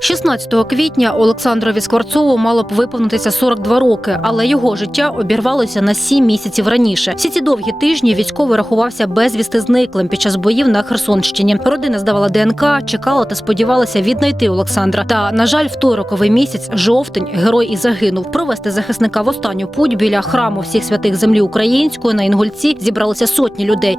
16 квітня Олександрові Скворцову мало б виповнитися 42 роки, але його життя обірвалося на 7 місяців раніше. Всі ці довгі тижні військовий рахувався безвісти зниклим під час боїв на Херсонщині. Родина здавала ДНК, чекала та сподівалася віднайти Олександра. Та на жаль, в той роковий місяць, жовтень, герой і загинув. Провести захисника в останню путь біля храму всіх святих землі української на Інгульці зібралися сотні людей,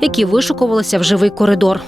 які вишукувалися в живий коридор.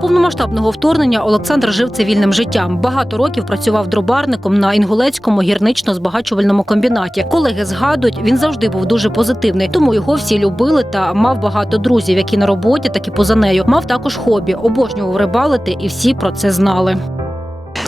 Повномасштабного вторгнення Олександр жив цивільним життям. Багато років працював дробарником на інгулецькому гірнично-збагачувальному комбінаті. Колеги згадують, він завжди був дуже позитивний, тому його всі любили та мав багато друзів, які на роботі, так і поза нею. Мав також хобі, обожнював рибалити, і всі про це знали.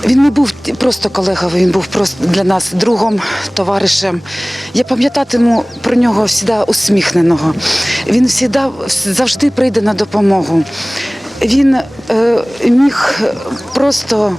Він не був просто колегою, він був просто для нас другом, товаришем. Я пам'ятатиму про нього завжди усміхненого. Він завжди, завжди прийде на допомогу. Він е, міг просто.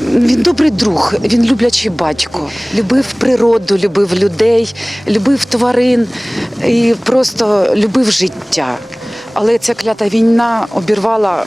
Він добрий друг, він люблячий батько, любив природу, любив людей, любив тварин і просто любив життя. Але ця клята війна обірвала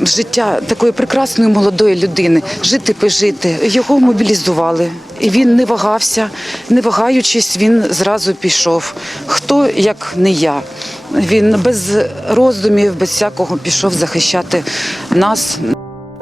життя такої прекрасної молодої людини, жити пожити. Його мобілізували, і він не вагався, не вагаючись, він зразу пішов. Хто як не я. Він без роздумів, без всякого пішов захищати нас.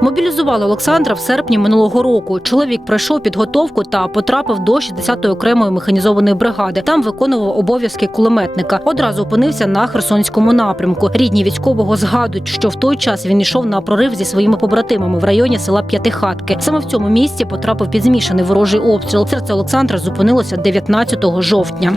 Мобілізували Олександра в серпні минулого року. Чоловік пройшов підготовку та потрапив до 60-ї окремої механізованої бригади. Там виконував обов'язки кулеметника. Одразу опинився на Херсонському напрямку. Рідні військового згадують, що в той час він йшов на прорив зі своїми побратимами в районі села П'ятихатки. Саме в цьому місці потрапив під змішаний ворожий обстріл. Серце Олександра зупинилося 19 жовтня.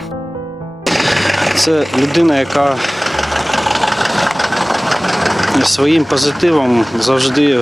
Це людина, яка своїм позитивом завжди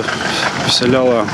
вселяла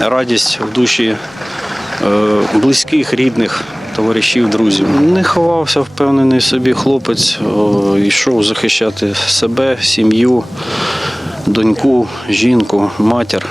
радість в душі е, близьких, рідних, товаришів, друзів. Не ховався, впевнений собі хлопець, о, йшов захищати себе, сім'ю, доньку, жінку, матір,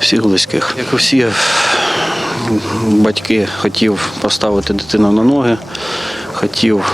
всіх близьких. Як всі батьки хотів поставити дитину на ноги, хотів,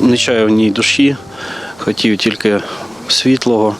не чаяв в ній душі, хотів тільки світлого,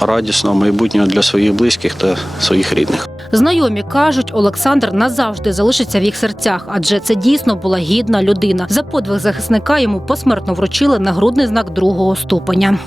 радісного майбутнього для своїх близьких та своїх рідних. Знайомі кажуть, Олександр назавжди залишиться в їх серцях, адже це дійсно була гідна людина. За подвиг захисника йому посмертно вручили нагрудний знак другого ступеня.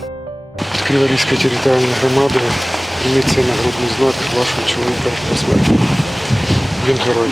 Криворізької територіальної громади прийміть цей нагрудний знак вашого чоловіка посмертно. Він герой.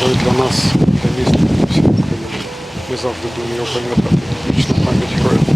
Герой для нас, для міста, для всієї України. Ми завжди будемо його пам'ятати. Вічна пам'ять героя.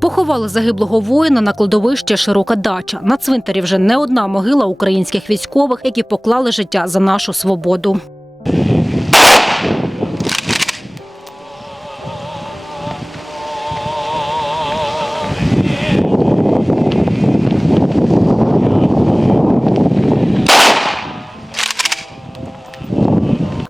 Поховали загиблого воїна на кладовище Широка дача. На цвинтарі вже не одна могила українських військових, які поклали життя за нашу свободу.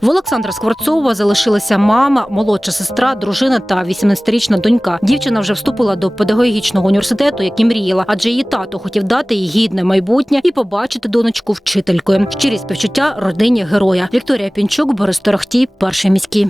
В Олександра Скворцова залишилася мама, молодша сестра, дружина та 18-річна донька. Дівчина вже вступила до педагогічного університету, як і мріяла, адже її тато хотів дати їй гідне майбутнє і побачити донечку вчителькою. Щирі співчуття родині героя. Вікторія Пінчук, Борис Торохтій, перший міський.